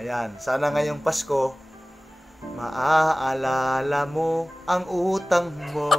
Ayan, sana ngayong Pasko, maaalala mo ang utang mo.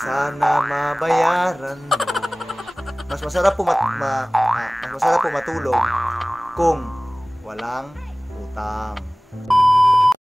Sana mabayaran mo. Mas masarap po mat, ma, ah, mas masarap po matulog kung walang utang.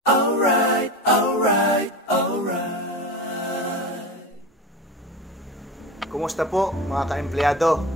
Alright, alright, alright. Kumusta po mga ka-empleyado?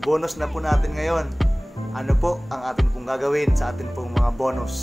Bonus na po natin ngayon. Ano po ang atin pong gagawin sa atin pong mga bonus?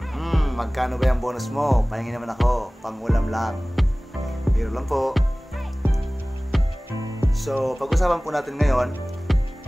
Hmm, magkano ba yung bonus mo? Pahingin naman ako, pangulam lang. Biro lang po. So, pag-usapan po natin ngayon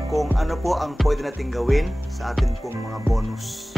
kung ano po ang pwede nating gawin sa atin pong mga bonus.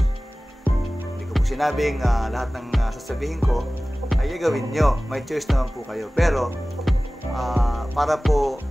Hindi ko po sinabing ah, lahat ng ah, sasabihin ko ay gawin nyo. May choice naman po kayo. Pero, ah, para po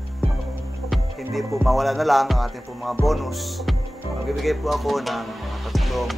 hindi po mawala na lang ang ating po mga bonus, magbibigay po ako ng mga tatlong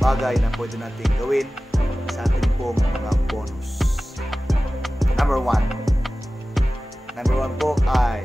bagay na pwede nating gawin sa ating pong mga bonus. Number one. Number one po ay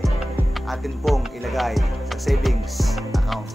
atin pong ilagay sa savings account.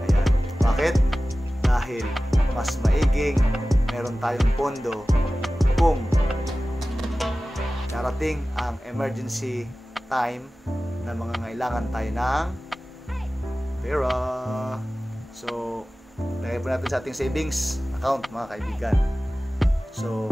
Ayan. Bakit? Dahil mas maiging meron tayong pondo kung darating ang emergency time na mga ngailangan tayo ng pera. So, lagay po natin sa ating savings account mga kaibigan. So,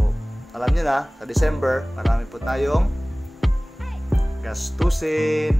alam niyo na, sa December, marami po tayong gastusin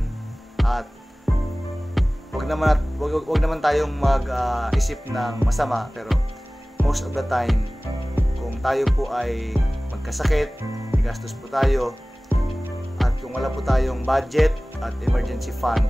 at wag naman wag, wag naman tayong mag-isip ng masama pero most of the time kung tayo po ay magkasakit, gastos po tayo kung wala po tayong budget at emergency fund,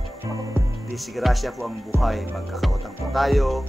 disgrasya po ang buhay. Magkakautang po tayo,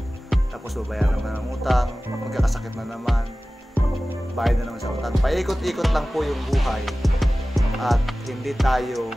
tapos babayaran naman ng utang, magkakasakit na naman, bayad na naman sa utang. Paikot-ikot lang po yung buhay at hindi tayo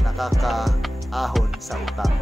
nakakaahon sa utang.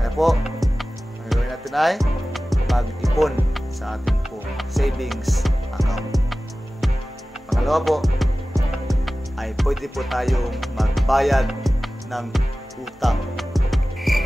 Kaya po, ang gagawin natin ay mag-ipon sa ating po savings account. Pangalawa po, ay pwede po tayong magbayad ng utang.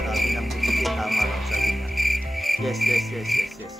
Sabi ng butiki, tama lang sabi niya. Yes, yes, yes, yes, yes.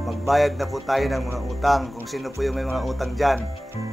Magbayad na po tayo ng mga utang. Kung sino po yung may mga utang dyan,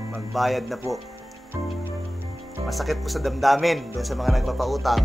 magbayad na po. Masakit po sa damdamin doon sa mga nagpapautang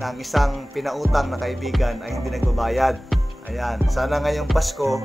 na ang isang pinautang na kaibigan ay hindi nagbabayad. Ayan, sana ngayong Pasko,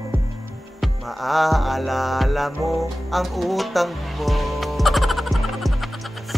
maaalala mo ang utang mo.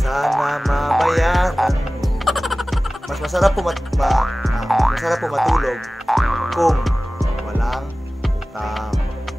Sana mabayaran mo. Mas masarap po mat, ma, ah, masarap po matulog kung walang utang.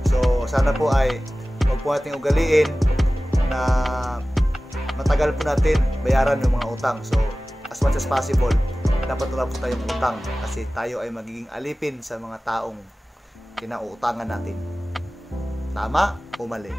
So, sana po ay huwag po nating ugaliin na matagal po natin bayaran yung mga utang. So, as much as possible, dapat wala po tayong utang kasi tayo ay magiging alipin sa mga taong kinauutangan natin. Tama o mali?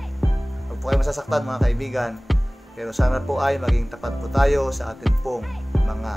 Huwag po kayo masasaktan mga kaibigan. Pero sana po ay maging tapat po tayo sa atin pong mga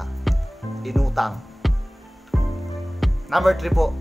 inutang. Number 3 po.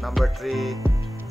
Number 3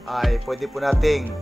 ay pwede po nating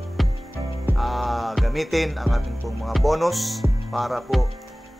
ah, gamitin ang ating pong mga bonus para po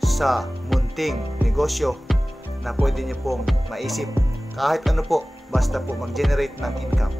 sa munting negosyo na pwede nyo pong maisip. Kahit ano po, basta po mag-generate ng income.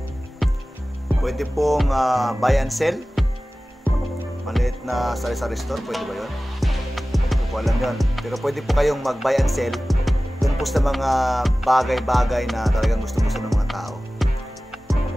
Pwede pong ah, buy and sell maliit na sari-sari store, pwede ba yun? Hindi ko alam yun. Pero pwede po kayong mag-buy and sell dun po sa mga bagay-bagay na talagang gusto-gusto ng mga tao.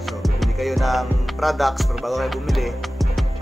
So, bibili kayo ng products, pero bago kayo bumili,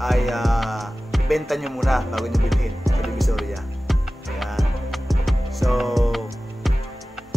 ay ah, ibenta nyo muna bago nyo bilhin sa Divisoria. Ayan. So,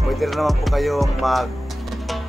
pwede rin naman po kayong mag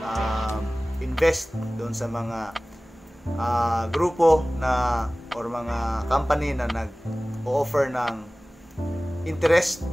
um, invest doon sa mga ah, grupo na or mga company na nag-offer ng interest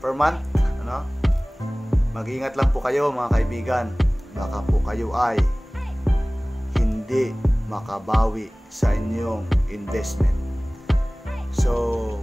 per month, ano? Mag-ingat lang po kayo mga kaibigan. Baka po kayo ay hindi makabawi sa inyong investment. So,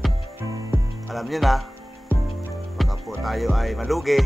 alam niyo na, baka po tayo ay malugi.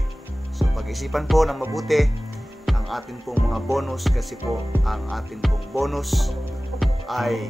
So, pag-isipan po ng mabuti atin pong mga bonus kasi po ang atin pong bonus ay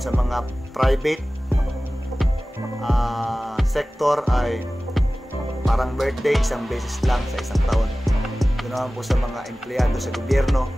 dun sa mga private ah, sector ay parang birthday, isang beses lang sa isang taon. Yun naman po sa mga empleyado sa gobyerno,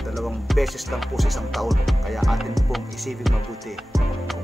dalawang beses lang po sa isang taon. Kaya atin pong isipin mabuti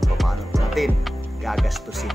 kung paano po natin gagastusin.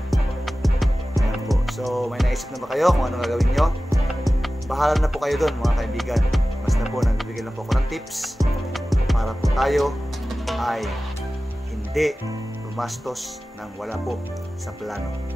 Ayan po. So, may naisip na ba kayo kung ano gagawin nyo? Bahala na po kayo doon mga kaibigan. Basta po, nagbibigay lang po ako ng tips para po tayo ay hindi gumastos ng wala po sa plano.